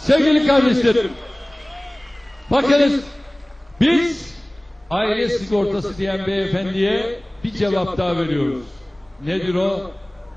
Sevgili kardeşlerim, bakınız biz aile sigortası diyen beyefendiye bir cevap daha veriyoruz. Nedir o?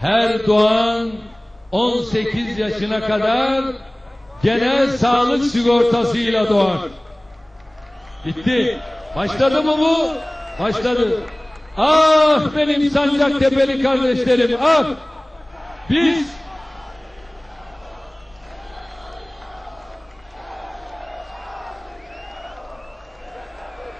Her doğan 18 yaşına kadar genel sağlık sigortasıyla doğar. Bitti. Başladı mı bu? Başladı. Ah benim Sancaktepe'li kardeşlerim ah! Biz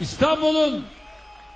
İstanbul'un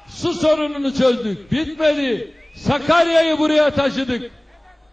su sorununu çözdük. Bitmedi. Sakarya'yı buraya taşıdık.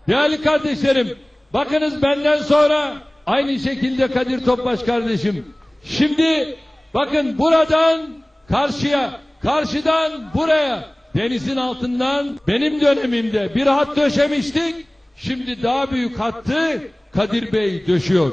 Değerli kardeşlerim, bakınız benden sonra aynı şekilde Kadir Topbaş kardeşim. Şimdi bakın buradan karşıya, karşıdan buraya, denizin altından benim dönemimde bir hat döşemiştik. Şimdi daha büyük hattı Kadir Bey döşüyor.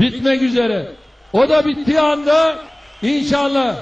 Bitmek üzere. O da bittiği anda inşallah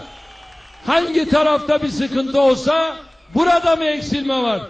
hangi tarafta bir sıkıntı olsa burada mı eksilme var?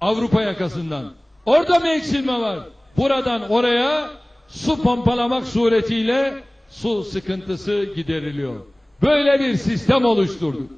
Avrupa yakasından. Orada mı eksilme var? Buradan oraya su pompalamak suretiyle su sıkıntısı gideriliyor. Böyle bir sistem oluşturduk.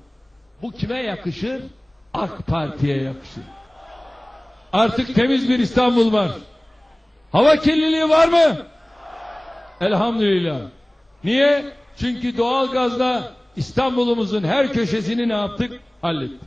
Bu kime yakışır? AK Parti'ye yakışır. Artık temiz bir İstanbul var. Hava kirliliği var mı? Elhamdülillah. Niye? Çünkü doğalgazla İstanbul'umuzun her köşesini ne yaptık? Hallettik.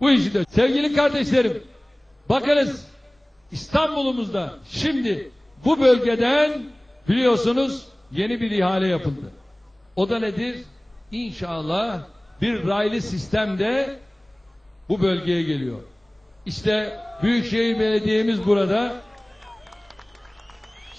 Bu işi de sevgili kardeşlerim bakınız İstanbul'umuzda şimdi bu bölgeden biliyorsunuz yeni bir ihale yapıldı. O da nedir? İnşallah bir raylı sistemde bu bölgeye geliyor. İşte Büyükşehir Belediye'miz burada.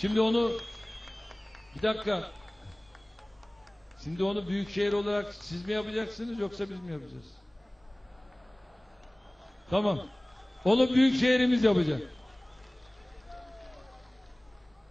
Şimdi onu bir dakika Şimdi onu büyükşehir olarak siz mi yapacaksınız yoksa biz mi yapacağız? Tamam. Onu büyükşehirimiz yapacak.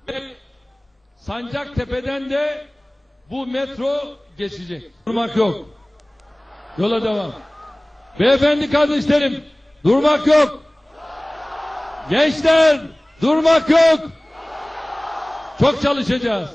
Ve Sancaktepe'den de bu metro geçecek. Durmak yok. Yola devam. Beyefendi kardeşlerim, durmak yok. Gençler, durmak yok. Çok çalışacağız.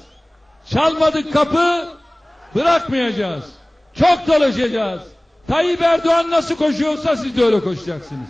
Çalmadık kapı, bırakmayacağız. Çok dolaşacağız. Tayyip Erdoğan nasıl koşuyorsa siz de öyle koşacaksınız.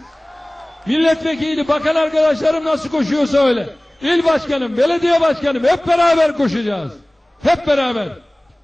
Milletvekili, bakan arkadaşlarım nasıl koşuyorsa öyle. İl başkanım, belediye başkanım hep beraber koşacağız. Hep beraber.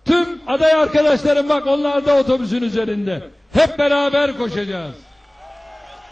Tüm aday arkadaşlarım bak onlar da otobüsün üzerinde. Hep beraber koşacağız.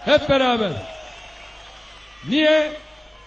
Hep beraber. Niye?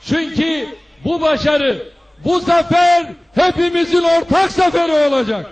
Çünkü bu başarı, bu zafer hepimizin ortak zaferi olacak.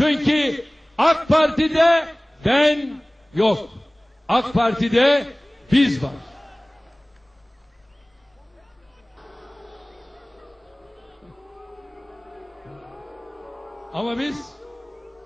Çünkü AK Parti'de ben yok. AK Parti'de biz var. Ama biz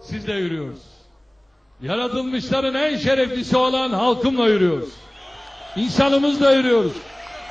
sizle yürüyoruz. Yaratılmışların en şereflisi olan halkımla yürüyoruz. İnsanımızla yürüyoruz.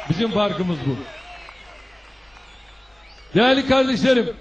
Bizim farkımız bu. Değerli kardeşlerim,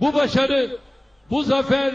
Bu başarı, bu zafer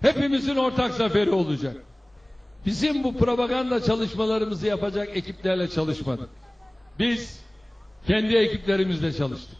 hepimizin ortak zaferi olacak. Bizim bu propaganda çalışmalarımızı yapacak ekiplerle çalışmadık. Biz kendi ekiplerimizle çalıştık.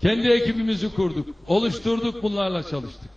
Kendi ekibimizi kurduk, oluşturduk bunlarla çalıştık.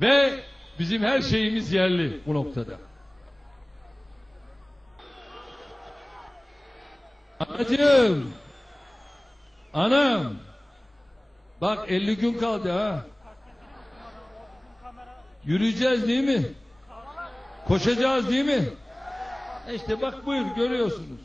Ve bizim her şeyimiz yerli bu noktada. Anacığım, anam, Bak 50 gün kaldı ha. Yürüyeceğiz değil mi? Koşacağız değil mi? İşte bak buyur görüyorsunuz.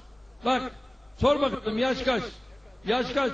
Bak sor bakalım yaş kaç? Yaş kaç?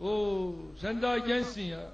Oo sen daha gençsin ya.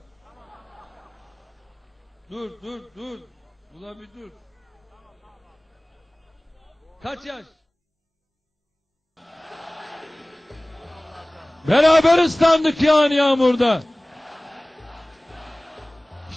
Dur dur dur. Ulan bir dur. Kaç yaş? Beraber ıslandık yağan yağmurda.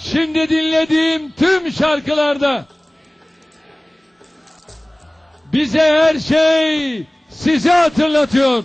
Şimdi dinlediğim tüm şarkılarda Bize her şey sizi hatırlatıyor.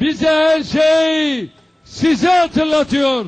Bize her şey sizi hatırlatıyor.